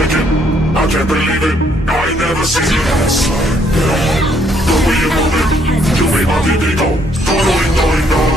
shake. I can't believe it. I ain't never seen it. Ass like. The way you move it, you make my baby go. Todo y todo y todo.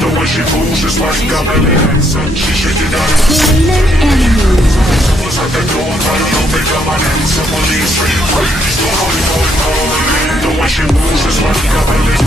The way she moves is like a ballet. She shake it out. Human enemies. Someone's at the door trying to pick up my name. Someone needs free. Todo y todo y todo. The way she moves is like a ballet.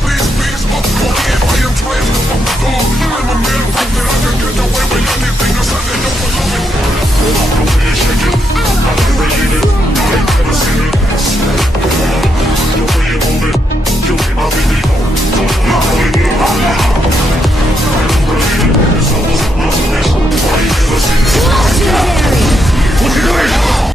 Please, please, motherfucker.